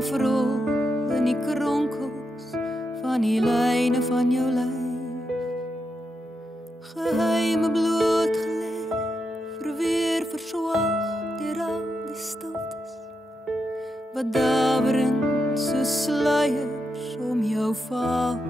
afrol in die kronkels van die lyne van jou lyf. Geheime bloed gelê verweer verswag deur al die stiltes. Wat daverend so sluiers om jou val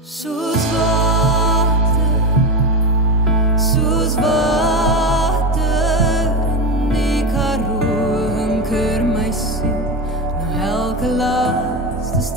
soos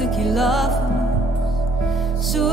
sticky love. So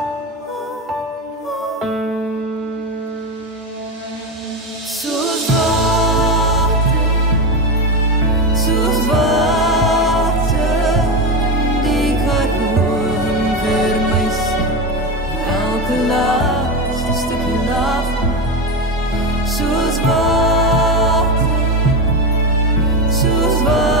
to survive.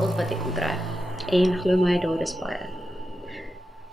Al wat ek kon kry. En glo my, daar is baie.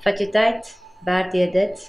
Vat jou tyd, werk deur dit.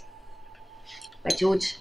But George,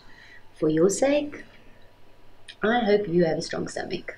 for your sake, I hope you have a strong stomach.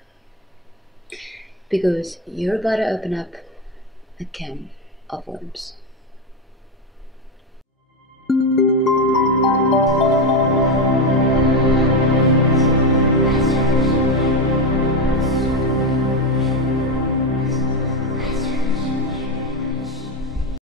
Because you're about to open up a can of worms.